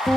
Gitme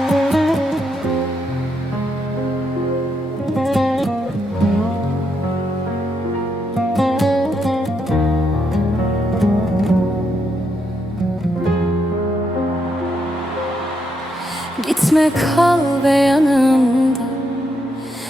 kal ve yanımda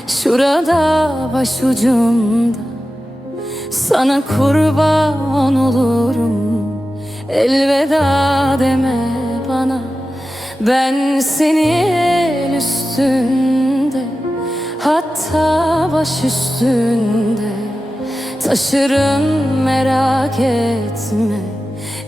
Şurada başucumda. Sana kurban olurum Elveda deme Ben seni el üstünde Hatta baş üstünde Taşırım merak etme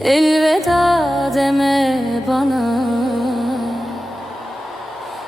Elveda deme bana.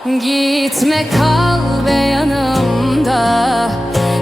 Gitme kal ve yanımda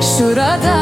Şurada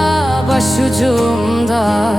başucumda.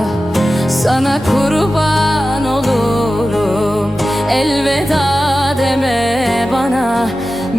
Sana kurban olurum Elveda deme bana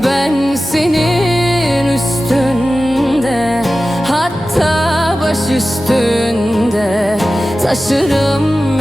Ben senin üstünde Hatta baş üstünde Taşırım